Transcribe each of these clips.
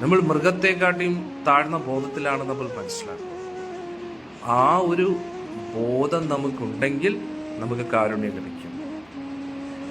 നമ്മൾ മൃഗത്തെക്കാട്ടിയും താഴ്ന്ന ബോധത്തിലാണ് നമ്മൾ മനസ്സിലാക്കുന്നത്. ആ ഒരു ബോധം നമുക്കുണ്ടെങ്കിൽ നമുക്ക് കാരുണ്യം ലഭിക്കും.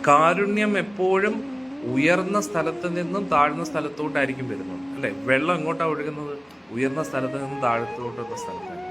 കാരുണ്യം എപ്പോഴും ഉയർന്ന സ്ഥലത്ത് നിന്നും താഴ്ന്ന സ്ഥലത്തോട്ടായിരിക്കും വരുന്നത്. അല്ലെ? വെള്ളം എങ്ങോട്ടാണ് ഒഴുകുന്നത്? ഉയർന്ന സ്ഥലത്ത് നിന്നും താഴത്തോട്ടുള്ള സ്ഥലത്താണ്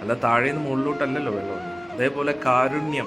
അല്ല താഴെ നിന്ന് മുകളിലോട്ടല്ലല്ലോ വെള്ളം അതേപോലെ കാരുണ്യം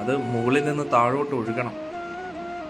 അത് മുകളിൽ നിന്ന് താഴോട്ട് ഒഴുകണം.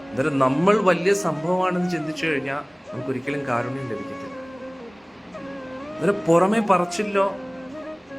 അന്നേരം നമ്മൾ വലിയ സംഭവമാണെന്ന് ചിന്തിച്ചു കഴിഞ്ഞാൽ നമുക്കൊരിക്കലും കാരുണ്യം ലഭിക്കത്തില്ല. അന്നേരം പുറമേ പറച്ചില്ലോ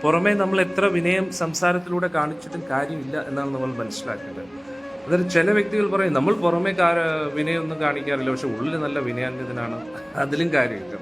പുറമേ നമ്മൾ എത്ര വിനയം സംസാരത്തിലൂടെ കാണിച്ചിട്ടും കാര്യമില്ല എന്നാണ് നമ്മൾ മനസ്സിലാക്കേണ്ടത്. അന്നേരം ചില വ്യക്തികൾ പറയും നമ്മൾ പുറമേ കാര വിനയൊന്നും കാണിക്കാറില്ല പക്ഷെ ഉള്ളിൽ നല്ല വിനയാന്യതനാണ് അതിലും കാര്യമില്ല.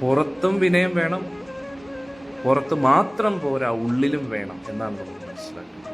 പുറത്തും വിനയം വേണം പുറത്ത് മാത്രം പോരാ ഉള്ളിലും വേണം എന്നാണ് നമ്മൾ മനസ്സിലാക്കുന്നത്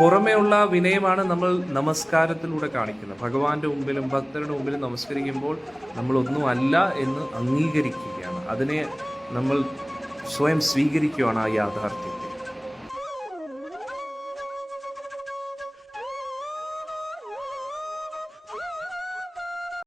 പുറമേയുള്ള വിനയമാണ് നമ്മൾ നമസ്കാരത്തിലൂടെ കാണിക്കുന്നത്. ഭഗവാന്റെ മുമ്പിലും ഭക്തരുടെ മുമ്പിലും നമസ്കരിക്കുമ്പോൾ നമ്മൾ ഒന്നും അല്ല എന്ന് അംഗീകരിക്കുകയാണ്. അതിനെ നമ്മൾ സ്വയം സ്വീകരിക്കുകയാണ് ആ യാഥാർത്ഥ്യം.